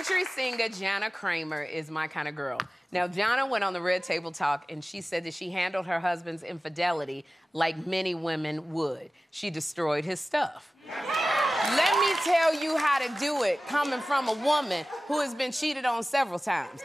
Country singer Jana Kramer is my kind of girl. Now, Jana went on the Red Table Talk and she said that she handled her husband's infidelity like many women would. She destroyed his stuff. Let me tell you how to do it coming from a woman who has been cheated on several times.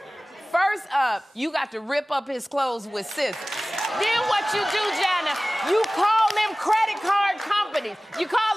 First up, you got to rip up his clothes with scissors. Then what you do, Jana, you call them credit card companies. You call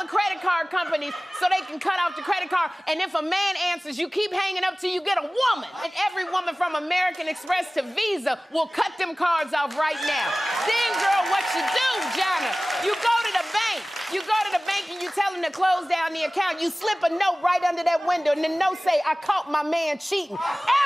card companies so they can cut off the credit card. And if a man answers, you keep hanging up till you get a woman. And every woman from American Express to Visa will cut them cards off right now. Then, girl, what you do, Jana, you go to the bank. You go to the bank and you tell them to close down the account. You slip a note right under that window, and the note say, I caught my man cheating.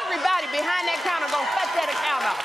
Everybody behind that counter gonna cut that account off.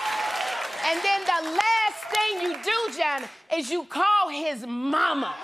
And then the last thing you do, Jana, is you call his mama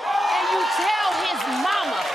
you tell his mama.